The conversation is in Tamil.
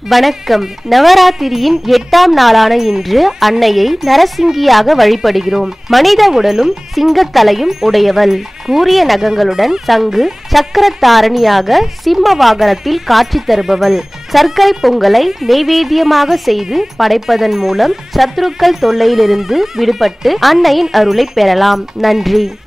வணக்கம். நவராத்திரியின் எட்டாம் நாளான இன்று அன்னையை நரசிங்கியாக வழிபடுகிறோம். மனித உடலும் சிங்கத்தலையும் உடையவள். கூரிய நகங்களுடன் சங்கு சக்கரத்தாரணியாக சிம்ம வாகனத்தில் காட்சி தருபவள். சர்க்கரை பொங்கலை நெய்வேத்தியமாக செய்து படைப்பதன் மூலம் சத்துருக்கள் தொல்லையிலிருந்து விடுபட்டு அன்னையின் அருளை பெறலாம். நன்றி.